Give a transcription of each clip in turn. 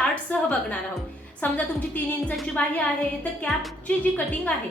चार्टसह बघणार आहोत. समजा तुमची तीन इंचाची बाही आहे तर कॅपची जी कटिंग आहे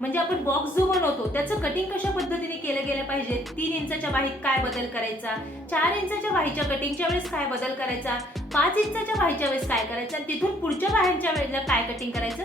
म्हणजे आपण बॉक्स जो बनवतो त्याचं कटिंग कशा पद्धतीने केलं गेलं पाहिजे? तीन इंचाच्या बाहीत काय बदल करायचा? चार इंचाच्या बाहीच्या कटिंगच्या वेळेस काय बदल करायचा? पाच इंचाच्या बाहीच्या वेळेस काय करायचं? आणि तिथून पुढच्या बाह्यांच्या वेळेला काय कटिंग करायचं?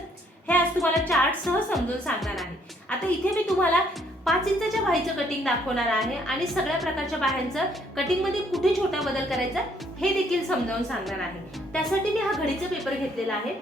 हे आज तुम्हाला चार्टसह समजून सांगणार आहे. आता इथे मी तुम्हाला पाच इंचाच्या बाहीचं कटिंग दाखवणार आहे आणि सगळ्या प्रकारच्या बाह्यांचं कटिंगमध्ये कुठे छोटा बदल करायचा हे देखील समजावून सांगणार आहे. त्यासाठी मी हा घडीचा पेपर घेतलेला आहे.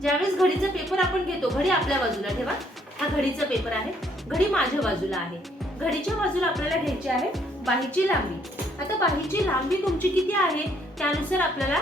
ज्यावेळेस घडीचा पेपर आपण घेतो घडी आपल्या बाजूला ठेवा. हा घडीचा पेपर आहे. घडी माझ्या बाजूला आहे. घडीच्या बाजूला आपल्याला घ्यायची आहे बाहीची लांबी. आता बाहीची लांबी तुमची किती आहे? त्यानुसार आपल्याला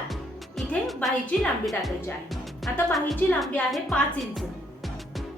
इथे बाहीची लांबी टाकायची आहे. आता बाहीची लांबी आहे पाच इंच.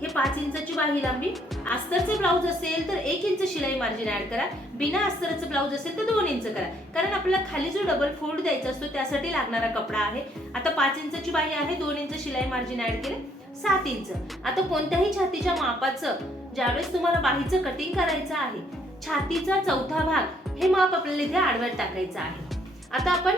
हे पाच इंचाची बाही लांबी. अस्तरचे ब्लाऊज असेल तर एक इंच शिलाई मार्जिन ऍड करा. बिना अस्तरचं ब्लाऊज असेल तर दोन इंच करा. कारण आपल्याला खाली जो डबल फोल्ड द्यायचा असतो त्यासाठी लागणारा कपडा आहे. आता पाच इंचाची बाही आहे दोन इंच शिलाई मार्जिन ऍड केले सात इंच. आता कोणत्याही छातीच्या मापाचं ज्यावेळेस तुम्हाला बाहीचं कटिंग करायचं आहे छातीचा चौथा भाग हे माप आपल्याला इथे आडव्यात टाकायचं आहे. आता आपण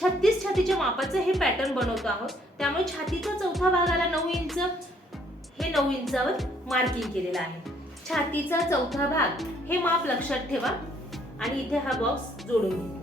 छत्तीस छातीच्या मापाचं हे पॅटर्न बनवतो आहोत. त्यामुळे छातीचा चौथा भागाला नऊ इंच हे नऊ इंचावर मार्किंग केलेलं आहे. छातीचा चौथा भाग हे माप लक्षात ठेवा आणि इथे हा बॉक्स जोडून घ्या.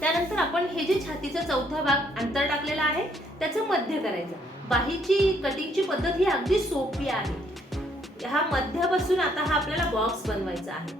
त्यानंतर आपण हे जे छातीचा चौथा भाग अंतर टाकलेला आहे त्याचं मध्य करायचं. बाहीची कटिंगची पद्धत ही अगदी सोपी आहे. हा मध्यापासून आता हा आपल्याला बॉक्स बनवायचा आहे.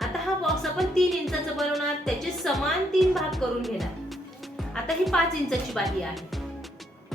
आता हा बॉक्स आपण तीन इंचाचा बनवणार त्याचे समान तीन भाग करून घेणार. आता ही पाच इंचाची बाही आहे.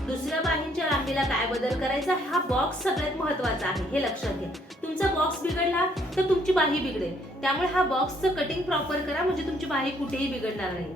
दुसऱ्या बाहींच्या लांबीला काय बदल करायचा हा बॉक्स सगळ्यात महत्त्वाचा आहे. हे लक्षात घ्या. तुमचा बॉक्स बिघडला तर तुमची बाही बिघडेल. त्यामुळे हा बॉक्सचं कटिंग प्रॉपर करा म्हणजे तुमची बाही कुठेही बिघडणार नाही.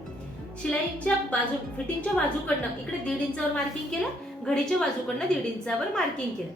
शिलाईच्या बाजू फिटिंगच्या बाजूकडनं इकडे दीड इंचावर मार्किंग केलं घडीच्या बाजूकडनं दीड इंचावर मार्किंग केलं.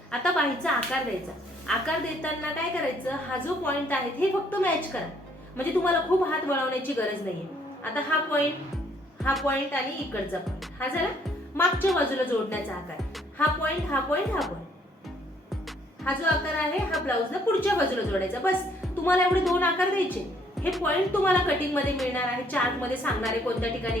आता बाहीचा आकार द्यायचा. आकार देताना काय करायचं हा जो पॉइंट आहे हे फक्त मॅच करा. म्हणजे तुम्हाला खूप हात वळवण्याची गरज नाहीये. आता हा पॉइंट हा पॉइंट आणि इकडचा पॉइंट हा झाला. मागच्या बाजूला जोडण्याचा आकार. हा पॉइंट हा पॉइंट हा पॉइंट हा जो आकार आहे हा ब्लाऊजला पुढच्या बाजूला जोडायचा. बस तुम्हाला एवढे दोन आकार द्यायचे. हे पॉइंट तुम्हाला कटिंगमध्ये मिळणार आहे. चार्टमध्ये सांगणार आहे कोणत्या ठिकाणी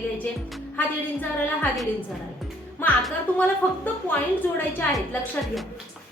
घ्यायचे? हा दीड इंचावर आला हा दीड इंचावर आला मग आकार तुम्हाला फक्त पॉइंट जोडायचे आहेत. लक्षात घ्या.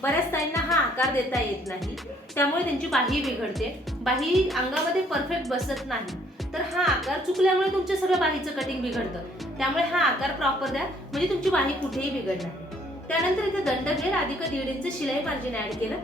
बऱ्याच ताईंना हा आकार देता येत नाही. त्यामुळे त्यांची बाही बिघडते. बाही अंगामध्ये परफेक्ट बसत नाही. तर हा आकार चुकल्यामुळे तुमच्या सगळं बाहीचं कटिंग बिघडतं. त्यामुळे हा आकार प्रॉपर द्या. म्हणजे तुमची बाही कुठेही बिघडणार नाही. त्यानंतर इथे दंड घेर अधिक दीड इंच शिलाई मार्जिन ऍड केलं.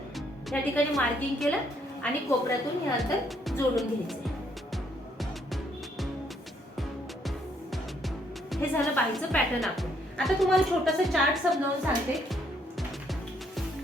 या ठिकाणी मार्किंग केलं आणि कोपऱ्यातून हे अंतर जोडून घ्यायचं. हे झालं बाहीचं पॅटर्न आपण. आता तुम्हाला छोटासा चार्ट समजावून सांगते.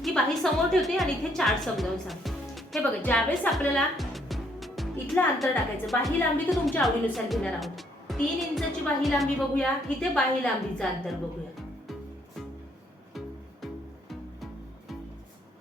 की बाही समोर ठेवते आणि इथे चार्ट समजावून सांगते. हे बघा ज्यावेळेस आपल्याला इथलं अंतर टाकायचं बाही लांबी तर तुमच्या आवडीनुसार घेणार आहोत. तीन इंचाची बाही लांबी बघूया. इथे बाही लांबीचं अंतर बघूया.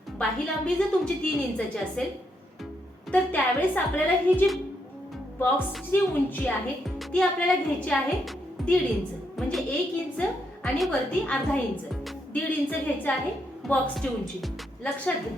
बाही लांबी जर तुमची तीन इंचाची असेल तर त्यावेळेस आपल्याला ही जी बॉक्सची उंची आहे ती आपल्याला घ्यायची आहे दीड इंच. म्हणजे एक इंच आणि वरती अर्धा इंच. दीड इंच घ्यायचं आहे बॉक्सची उंची. लक्षात घ्या.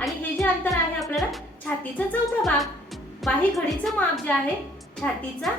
आणि हे जे अंतर आहे आपल्याला छातीचा चौथा भाग बाही घडीचं माप जे आहे छातीचा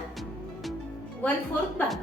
वन फोर्थ भाग.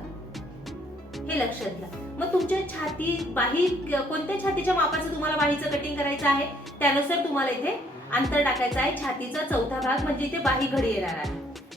हे लक्षात घ्या. मग तुमच्या छाती बाही कोणत्या छातीच्या मापाचं तुम्हाला बाहीचं कटिंग करायचं आहे? त्यानुसार तुम्हाला इथे अंतर टाकायचं आहे. छातीचा चौथा भाग म्हणजे इथे बाही घडी येणार आहे.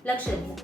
लक्षात घ्या.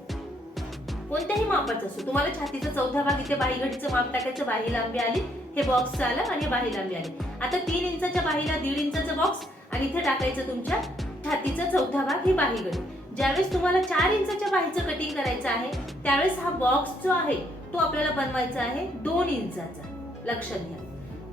कोणत्याही मापाचं असो तुम्हाला छातीचा चौथा भाग इथे बाही घडीचं माप टाकायचं बाही लांबी आली हे बॉक्स आलं आणि बाही लांबी आली. आता तीन इंचाच्या बाहीला दीड इंचाचा बॉक्स आणि इथे टाकायचं तुमच्या छातीचा चौथा भाग ही बाही घडी. ज्यावेळेस तुम्हाला चार इंचाच्या बाहीचं कटिंग करायचं आहे त्यावेळेस हा बॉक्स जो आहे तो आपल्याला बनवायचा आहे दोन इंचाचा. लक्षात घ्या.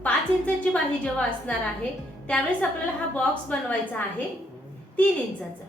पाच इंचाची बाही जेव्हा असणार आहे त्यावेळेस आपल्याला हा बॉक्स बनवायचा आहे तीन इंचाचा.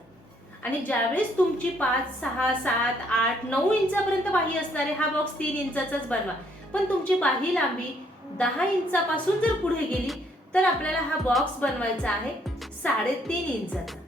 आणि ज्यावेळेस तुमची पाच सहा सात आठ नऊ इंचापर्यंत बाही असणार आहे हा बॉक्स तीन इंचाचाच बनवा. पण तुमची बाही लांबी दहा इंचापासून जर पुढे गेली तर आपल्याला हा बॉक्स बनवायचा आहे साडेतीन इंचाचा.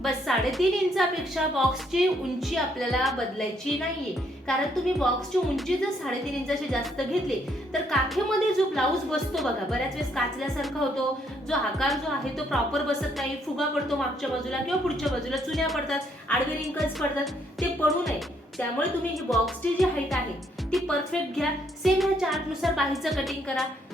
बस साडेतीन इंचापेक्षा बॉक्सची उंची आपल्याला बदलायची नाहीये. कारण तुम्ही बॉक्सची उंची जर साडेतीन इंचाची जास्त घेतली तर काखेमध्ये जो ब्लाऊज बसतो बघा बऱ्याच वेळेस काचल्यासारखा होतो. जो आकार जो आहे तो प्रॉपर बसत नाही फुगा पडतो मागच्या बाजूला किंवा पुढच्या बाजूला चुन्या पडतात आडवे रिंकल्स पडतात ते पडू नये. त्यामुळे तुम्ही ही बॉक्सची जी हाईट आहे ती परफेक्ट घ्या. सेम ह्या चार्टनुसार बाहीचं कटिंग करा.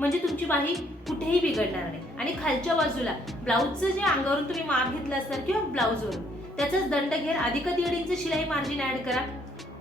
म्हणजे तुमची बाही कुठेही बिघडणार नाही. आणि खालच्या बाजूला ब्लाऊजचं जे अंगावरून तुम्ही माप घेतलं असणार किंवा ब्लाऊजवरून त्याचाच दंडघेर अधिक दीड इंच शिलाई मार्जिन ऍड करा.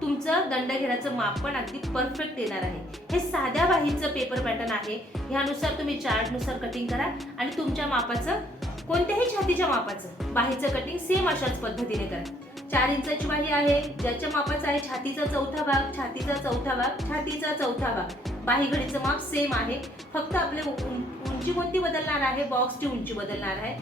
तुमचं दंडघेराचं माप पण अगदी परफेक्ट येणार आहे. हे साध्या बाहीचं पेपर पॅटर्न आहे. ह्यानुसार तुम्ही चार्टनुसार कटिंग करा आणि तुमच्या मापाचं कोणत्याही छातीच्या मापाचं बाहीचं कटिंग सेम अशाच पद्धतीने करा. चार इंचाची बाही आहे ज्याच्या मापाचं आहे छातीचा चौथा भाग छातीचा चौथा भाग छातीचा चौथा भाग. बाही घडीचं माप सेम आहे. फक्त आपले उंची कोणती बदलणार आहे? बॉक्सची उंची बदलणार आहे.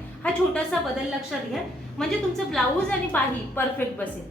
हा छोटासा बदल लक्षात घ्या. म्हणजे तुमचं ब्लाऊज आणि बाही परफेक्ट बसेल.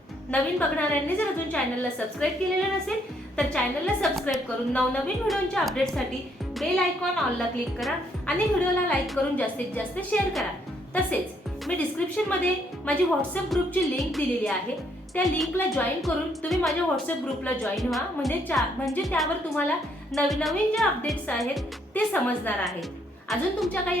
नवीन बघणाऱ्यांनी जर अजून चॅनलला सबस्क्राईब केलेलं नसेल तर चॅनलला सबस्क्राईब करून नवनवीन व्हिडिओच्या अपडेटसाठी बेल आयकॉन ऑलला क्लिक करा आणि व्हिडिओला लाईक करून जास्तीत जास्त शेअर करा. तसेच मी डिस्क्रिप्शनमध्ये माझी व्हॉट्सअप ग्रुपची लिंक दिलेली आहे. त्या लिंकला जॉईन करून तुम्ही माझ्या व्हॉट्सअप ग्रुपला जॉईन व्हा. म्हणजे चा- म्हणजे त्यावर तुम्हाला नवीन नवीन जे अपडेट्स आहेत ते समजणार आहेत. अजून तुमच्या काही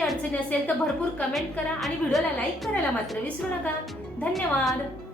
अडचणी असेल तर भरपूर कमेंट करा आणि व्हिडिओला लाईक करायला मात्र विसरू नका. धन्यवाद.